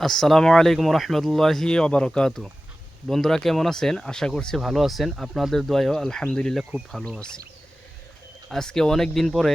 আসসালামু আলাইকুম রহমতুল্লাহি অবরকাত বন্ধুরা কেমন আছেন? আশা করছি ভালো আছেন। আপনাদের দোয়ায়ও আলহামদুলিল্লাহ খুব ভালো আছি। আজকে অনেক দিন পরে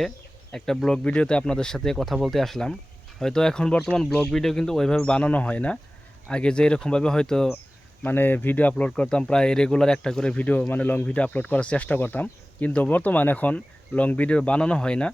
একটা ব্লগ ভিডিওতে আপনাদের সাথে কথা বলতে আসলাম। হয়তো এখন বর্তমান ব্লগ ভিডিও কিন্তু ওইভাবে বানানো হয় না। আগে যে এরকমভাবে হয়তো মানে ভিডিও আপলোড করতাম, প্রায় রেগুলার একটা করে ভিডিও মানে লং ভিডিও আপলোড করার চেষ্টা করতাম। কিন্তু বর্তমান এখন লং ভিডিও বানানো হয় না।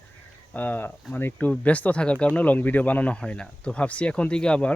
মানে একটু ব্যস্ত থাকার কারণে লং ভিডিও বানানো হয় না। তো ভাবছি এখন থেকে আবার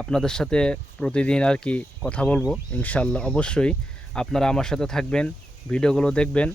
আপনাদের সাথে প্রতিদিন আর কি কথা বলব। ইনশাল্লাহ অবশ্যই আপনারা আমার সাথে থাকবেন, ভিডিওগুলো দেখবেন,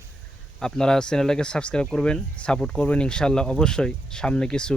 আপনারা চ্যানেলটাকে সাবস্ক্রাইব করবেন সাপোর্ট করবেন ইনশাল্লাহ অবশ্যই সামনে কিছু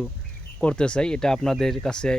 করতে চাই, এটা আপনাদের কাছে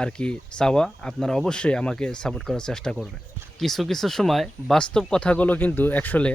আর কি চাওয়া, আপনারা অবশ্যই আমাকে সাপোর্ট করার চেষ্টা করবেন। কিছু কিছু সময় বাস্তব কথাগুলো কিন্তু অ্যাকচুয়ালি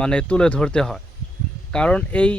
মানে তুলে ধরতে হয়। কারণ এই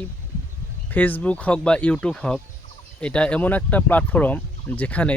ফেসবুক হোক বা ইউটিউব হোক, এটা এমন একটা প্ল্যাটফর্ম যেখানে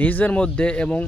নিজের মধ্যে এবং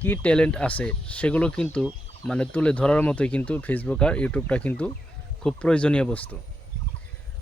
কি ট্যালেন্ট আছে সেগুলো কিন্তু মানে তুলে ধরার মতোই কিন্তু ফেসবুক আর ইউটিউবটা কিন্তু খুব প্রয়োজনীয় বস্তু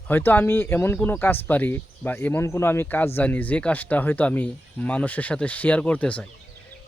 হয়তো আমি এমন কোনো কাজ পারি বা এমন কোনো আমি কাজ জানি যে কাজটা হয়তো আমি মানুষের সাথে শেয়ার করতে চাই,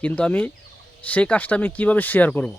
কিন্তু আমি সেই কাজটা আমি কীভাবে শেয়ার করব।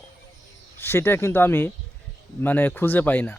সেটা কিন্তু আমি মানে খুঁজে পাই না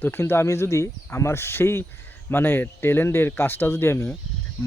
তো কিন্তু আমি যদি আমার সেই মানে ট্যালেন্টের কাজটা যদি আমি,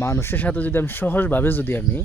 মানুষের সাথে যদি আমি, সহজভাবে যদি আমি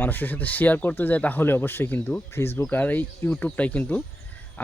মানুষের সাথে শেয়ার করতে যাই, তাহলে অবশ্যই কিন্তু ফেসবুক আর এই ইউটিউবটাই কিন্তু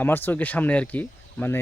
আমার চোখের সামনে আর কি মানে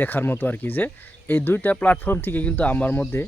দেখার মতো আর কি যে, এই দুইটা প্ল্যাটফর্ম থেকে কিন্তু আমার মধ্যে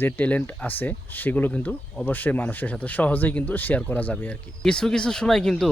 যে ট্যালেন্ট আছে, সেগুলো কিন্তু অবশ্যই মানুষের সাথে সহজেই কিন্তু শেয়ার করা যাবে আর কি। কিছু কিছু সময় কিন্তু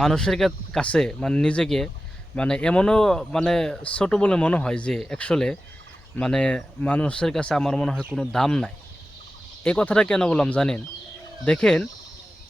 মানুষের কাছে মানে নিজেকে মানে এমনও মানে ছোট বলে মনে হয় যে অ্যাকচুয়ালি মানে মানুষের কাছে আমার মনে হয় কোনো দাম নাই। এই কথাটা কেন বললাম জানেন? দেখেন,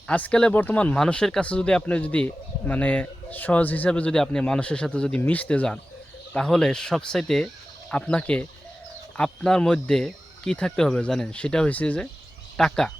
আজকালে বর্তমান মানুষের কাছে যদি আপনি যদি মানে সহজ হিসাবে যদি আপনি মানুষের সাথে যদি মিশতে যান, তাহলে সবসাইতে আপনাকে, আপনার মধ্যে কি থাকতে হবে জানেন? সেটা হয়েছে যে টাকা।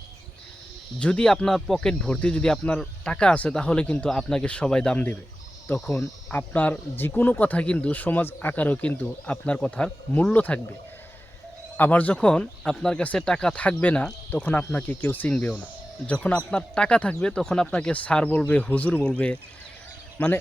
যদি আপনার পকেট ভর্তি যদি আপনার টাকা আছে, তাহলে কিন্তু আপনাকে সবাই দাম দেবে। তখন আপনার যে কোনো কথা কিন্তু সমাজ আকারেও কিন্তু আপনার কথার মূল্য থাকবে। আবার যখন আপনার কাছে টাকা থাকবে না, তখন আপনাকে কেউ চিনবেও না। যখন আপনার টাকা থাকবে, তখন আপনাকে স্যার বলবে, হুজুর বলবে। মানে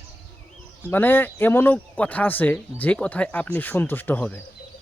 মানে এমনও কথা আছে, যে কথায় আপনি সন্তুষ্ট হবেন।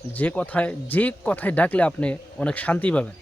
যে কথায় যে কথায় ডাকলে আপনি অনেক শান্তি পাবেন।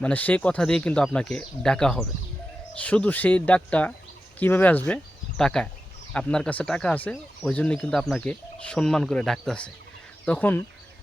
মানে সেই কথা দিয়ে কিন্তু আপনাকে ডাকা হবে। শুধু সেই ডাকটা কীভাবে আসবে? টাকায়। আপনার কাছে টাকা আছে, ওই জন্য কিন্তু আপনাকে সম্মান করে ডাকতেছে তখন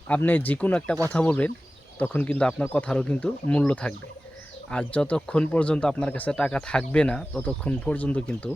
আপনি যে কোনো একটা কথা বলবেন, তখন কিন্তু আপনার কথারও কিন্তু মূল্য থাকবে। আর যতক্ষণ পর্যন্ত আপনার কাছে টাকা থাকবে না, ততক্ষণ পর্যন্ত কিন্তু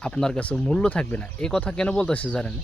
আপনার কাছে মূল্য থাকবে না। এই কথা কেন বলতেছি জানেন?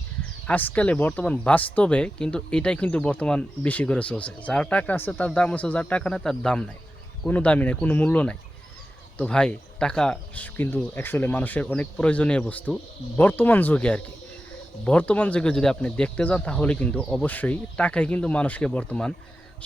আজকালে বর্তমান বাস্তবে কিন্তু এটাই কিন্তু বর্তমান বেশি করে চলছে। যার টাকা আছে তার দাম আছে, যার টাকা নেই তার দাম নাই। কোনো দামই নেই, কোনো মূল্য নাই। তো ভাই, টাকা কিন্তু অ্যাকচুয়ালি মানুষের অনেক প্রয়োজনীয় বস্তু। বর্তমান যুগে আর কি। বর্তমান যুগে যদি আপনি দেখতে যান, তাহলে কিন্তু অবশ্যই টাকাই কিন্তু মানুষকে বর্তমান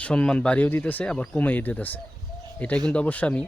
সম্মান বাড়িয়েও দিতেছে, আবার কমিয়ে দিতেছে। এটা কিন্তু অবশ্যই আমি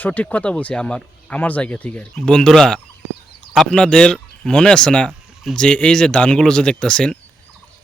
সঠিক কথা বলছি আমার আমার জায়গা থেকে আর বন্ধুরা, আপনাদের মনে আছে না যে এই যে ধানগুলো যে দেখতেছেন,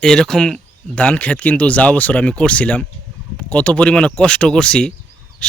এরকম ধান ক্ষেত কিন্তু যা বছর আমি করছিলাম, কত পরিমাণে কষ্ট করছি,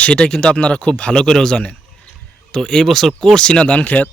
সেটা কিন্তু আপনারা খুব ভালো করেও জানেন। তো এই বছর করছি না ধান ক্ষেত,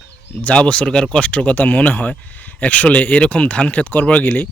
যা বছরকার কষ্টের কথা মনে হয়। অ্যাকচুয়ালি এরকম ধান ক্ষেত করবার গেলে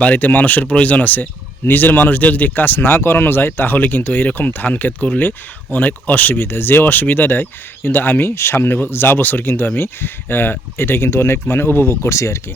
বাড়িতে মানুষের প্রয়োজন আছে। নিজের মানুষদের যদি কাজ না করানো যায়, তাহলে কিন্তু এরকম ধান ক্ষেত করলে অনেক অসুবিধা। যে অসুবিধাটাই কিন্তু আমি সামনে যা বছর কিন্তু আমি এটা কিন্তু অনেক মানে উপভোগ করছি আর কি।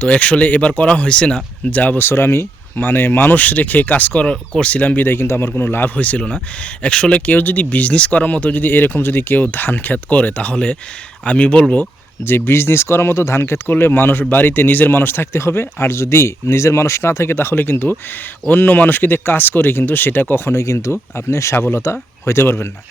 তো অ্যাকচুয়ালি এবার করা হয়েছে না। যা বছর আমি মানে মানুষ রেখে কাজ করা, করছিলাম, বিদায়, কিন্তু আমার কোনো লাভ হয়েছিল না। অ্যাকচুয়ালি কেউ যদি বিজনেস করার মতো যদি এরকম যদি কেউ ধান ক্ষেত করে, তাহলে আমি বলব যে বিজনেস করার মতো ধান ক্ষেত করলে মানুষ, বাড়িতে নিজের মানুষ থাকতে হবে। আর যদি নিজের মানুষ না থাকে, তাহলে কিন্তু অন্য মানুষকে দিয়ে কাজ করে কিন্তু সেটা কখনোই কিন্তু আপনি সাবলতা হইতে পারবেন না।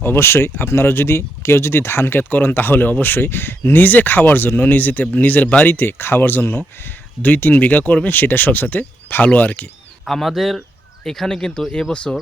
অবশ্যই আপনারা যদি, কেউ যদি ধান ক্ষেত করেন, তাহলে অবশ্যই নিজে খাওয়ার জন্য, নিজেতে, নিজের বাড়িতে খাওয়ার জন্য দুই তিন বিঘা করবেন, সেটা সবসাথে ভালো আর কি। আমাদের এখানে কিন্তু এবছর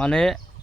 মানে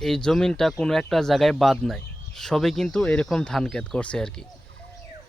এই জমিনটা কোনো একটা জায়গায় বাদ নাই, সবে কিন্তু এরকম ধান ক্ষেত করছে আর কি।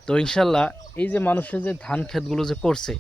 তো ইনশাল্লাহ এই যে মানুষের যে ধান ক্ষেতগুলো যে করছে,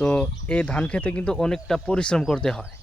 তো এই ধান খেতে কিন্তু অনেকটা পরিশ্রম করতে হয়।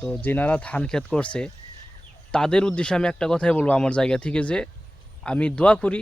তো যেনারা ধান ক্ষেত করছে, তাদের উদ্দেশ্যে আমি একটা কথাই বলব আমার জায়গা থেকে যে, আমি দোয়া করি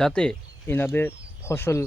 যাতে এনাদের ফসল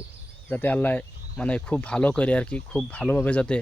যাতে আল্লাহ মানে খুব ভালো করে আর কি, খুব ভালোভাবে যাতে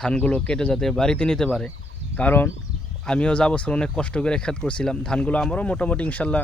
ধানগুলো কেটে যাতে বাড়িতে নিতে পারে। কারণ আমিও যা বছর অনেক কষ্ট করে খেত করছিলাম। ধানগুলো আমারও মোটামুটি ইনশাল্লাহ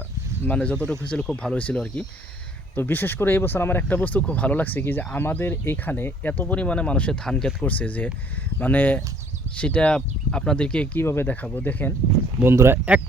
মানে যতটুকু হয়েছিল খুব ভালো হয়েছিল আর কি। তো বিশেষ করে এই বছর আমার একটা বস্তু খুব ভালো লাগছে কি যে আমাদের এইখানে এত পরিমাণে মানুষের ধান ক্ষেত করছে যে মানে সেটা আপনাদেরকে কীভাবে দেখাবো? দেখেন বন্ধুরা, এক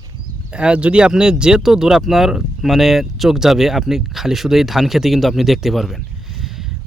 যদি আপনি যেত দূর আপনার মানে চোখ যাবে, আপনি খালি শুধু এই ধান খেতে কিন্তু আপনি দেখতে পারবেন।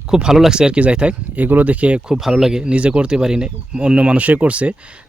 খুব ভালো লাগছে আর কি যাই থাক। এগুলো দেখে খুব ভালো লাগে। নিজে করতে পারি না অন্য মানুষে করছে।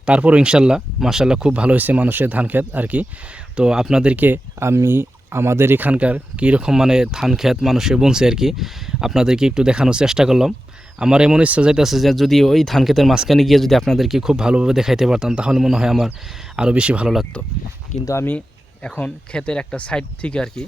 তারপরও ইনশাল্লাহ মাসাল্লাহ খুব ভালো হয়েছে মানুষের ধান ক্ষেত আর কি। তো আপনাদেরকে আমি, আমাদের এখানকার কীরকম মানে ধান ক্ষেত মানুষে বুনছে আর কি, আপনাদেরকে একটু দেখানোর চেষ্টা করলাম। আমার এমন ইচ্ছা যাইতেছে যে যদি ওই ধান ক্ষেতের মাঝখানে গিয়ে যদি আপনাদেরকে খুব ভালোভাবে দেখাইতে পারতাম, তাহলে মনে হয় আমার আরও বেশি ভালো লাগতো। কিন্তু আমি এখন ক্ষেতের একটা সাইড থেকে আর কি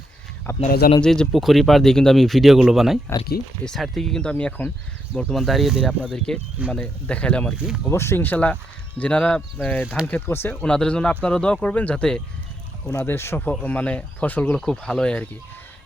আপনারা জানেন যে যে পুকুরি পাড় দিয়ে কিন্তু আমি ভিডিওগুলো বানাই আর কি। এই সাইড থেকে কিন্তু আমি এখন বর্তমান দাঁড়িয়ে দাঁড়িয়ে আপনাদেরকে মানে দেখাইলাম আর কি। অবশ্যই ইনশাল্লাহ যেনারা ধান ক্ষেত করছে, ওনাদের জন্য আপনারা দোয়া করবেন যাতে ওনাদের সফ মানে ফসলগুলো খুব ভালো হয় আর কি।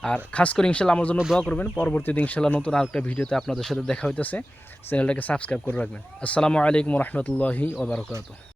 আর খাস করে ইনশাল্লাহ আমার জন্য দোয়া করবেন, পরবর্তীতে ইনশাল্লাহ নতুন আরেকটা ভিডিওতে আপনাদের সাথে দেখা হইতেছে। চ্যানেলটাকে সাবস্ক্রাইব করে রাখবেন। আসসালামু আলাইকুম রহমতুল্লাহি ওবরাকাতু